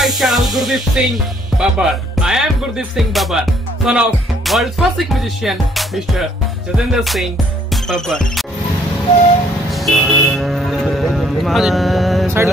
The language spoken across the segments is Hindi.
to my channel Gurdeep Singh Babar. I am Gurdeep Singh Babar, son of world's first Sikh musician, Mr. Jatinder Singh Babar. Side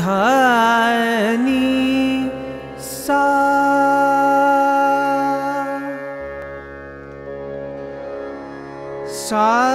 धानी सा पा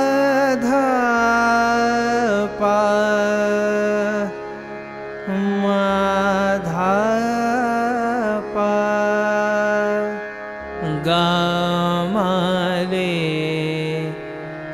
गामाले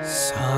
सा।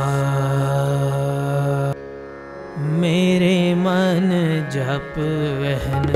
मेरे मन जप वहन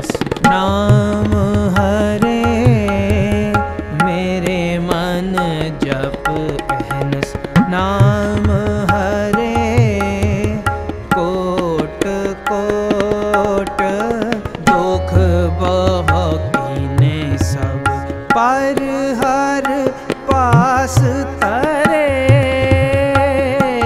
नाम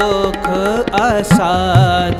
ਸੁਖ ਅਸਾਦ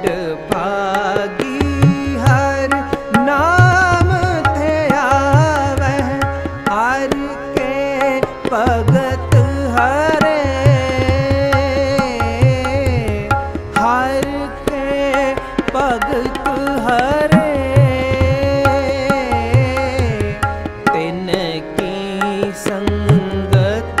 संगत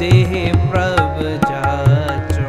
देह प्रभ जाचो।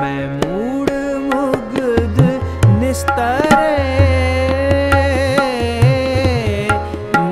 मैं मूड मुग्ध, निस्तरे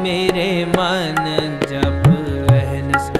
मेरे मन जप वहनस,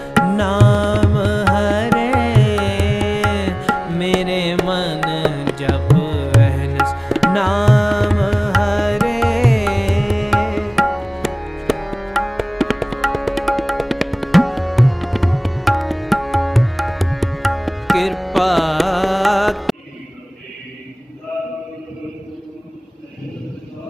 नाम हरे। मेरे मन जप वहनस, नाम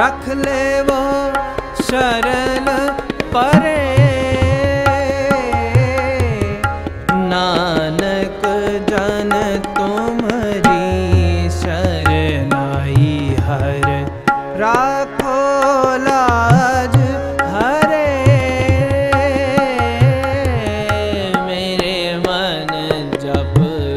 रख ले वो शरण पर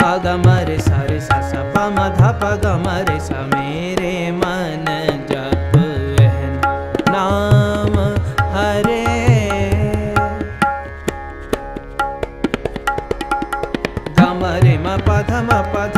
सा ग म रे सा रे सा प ध प सा मेरे मन जप नाम हरे। गमरे म रे म प प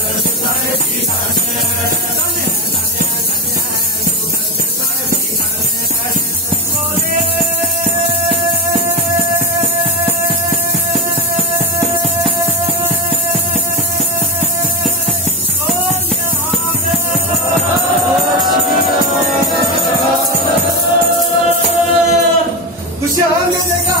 नजारे नजारे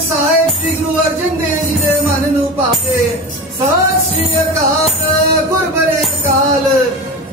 ਸਾਹਿਬ ਸ੍ਰੀ ਗੁਰੂ ਅਰਜਨ ਦੇਵ ਜੀ ਦੇ ਮਨ ਨੂੰ ਭਾਵੇ ਸਤਿ ਸ੍ਰੀ ਅਕਾਲ ਗੁਰਬਰੇ ਕਾਲ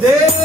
ਦੇਖ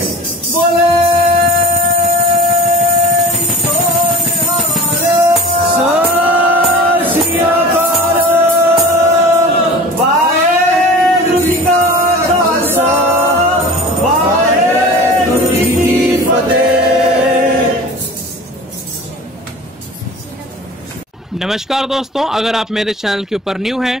नमस्कार दोस्तों, अगर आप मेरे चैनल के ऊपर न्यू हैं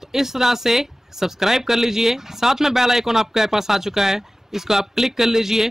तो इस तरह से सब्सक्राइब कर लीजिए। साथ में बेल आइकॉन आपके पास आ चुका है, इसको आप क्लिक कर लीजिए।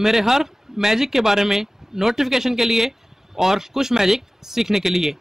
मेरे हर मैजिक के बारे में नोटिफिकेशन के लिए और कुछ मैजिक सीखने के लिए।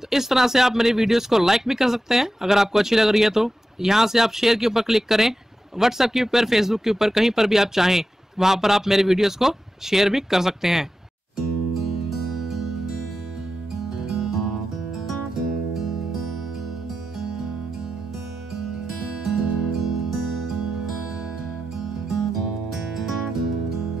तो इस तरह से आप मेरी वीडियोस को लाइक भी कर सकते हैं। अगर आपको अच्छी लग रही है तो यहाँ से आप शेयर के ऊपर क्लिक करें। व्हाट्सएप के ऊपर, फेसबुक के ऊपर, कहीं पर भी आप चाहें, वहाँ पर आप मेरे वीडियोज़ को शेयर भी कर सकते हैं।